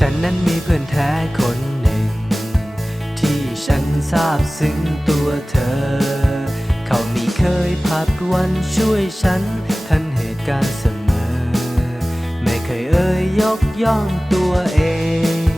ฉันนั้นมีเพื่อนแท้คนหนึ่ง ที่ฉันทราบซึ้งตัวเธอ เขามีเคยผัดวันช่วยฉันทันเหตุการณ์เสมอ ไม่เคยเอ่ยยกย่องตัวเอง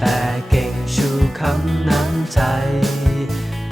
แต่เก่งชูคำน้ำใจ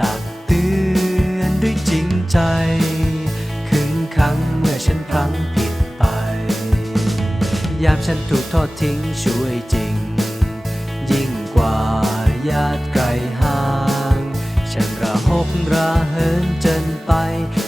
ตักเตือนด้วยจริงใจขึงขัง ยามฉันถูกทอดทิ้งช่วยจริง ยิ่งกว่าญาติไกลห่าง ฉันระหกระเหินจนไป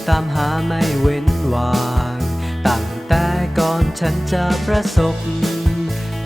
ตามหาไม่เว้นวาง ตั้งแต่ก่อนฉันจะประสบ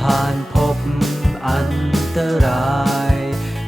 ผ่านพบอันตราย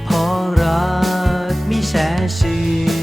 เพราะรักมีแช่เชี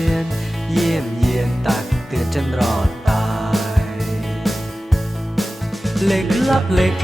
ยนเยี่ยมเยียนตักเตือนจนรอดตาย เหล็กลับเหล็ก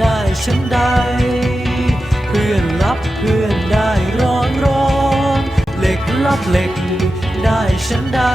ได้ฉันได้เพื่อนรับเพื่อนได้ร้อนร้อนเหล็กลับเหล็กได้ฉันได้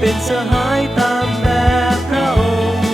เป็นสหายตามแบบพระองค์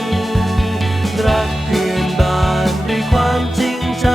รักเพื่อนบ้านด้วยความจริงใจ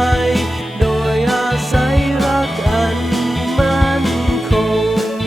โดยอาศัยรักอันมั่นคง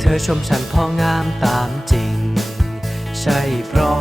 เธอชมฉันพองามตามจริง ใช่เพราะ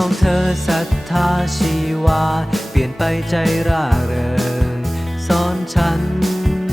ฉันมองเธอศรัทธาชีวา เปลี่ยนไปใจร่าเริงสอนฉัน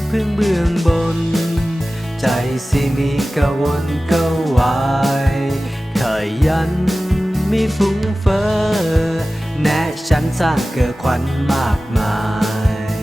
พึ่งเบื้องบน ใจสิมีกระวนกระวายขยันมีฟุ้งเฟ้อแนะฉันสร้างเกิดขวัญมากมาย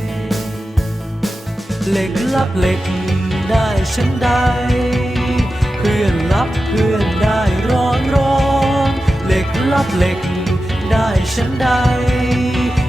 เหล็กลับเหล็กได้ฉันได้เพื่อนรับเพื่อน บเหล็ก ได้ฉันใด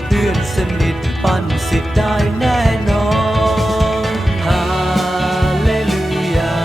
เพื่อนสนิทปั้นสิทธิ์ได้แน่นอนฮาเลลูยา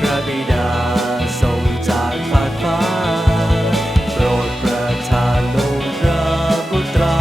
พระบิดาทรงจากฟาฟ้า โปรดประทานลงพระบุตรา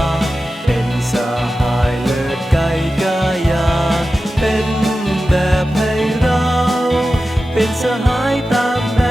เป็นสหายเลิศไกลกายา เป็นแบบให้เรา เป็นสหายตามแบบ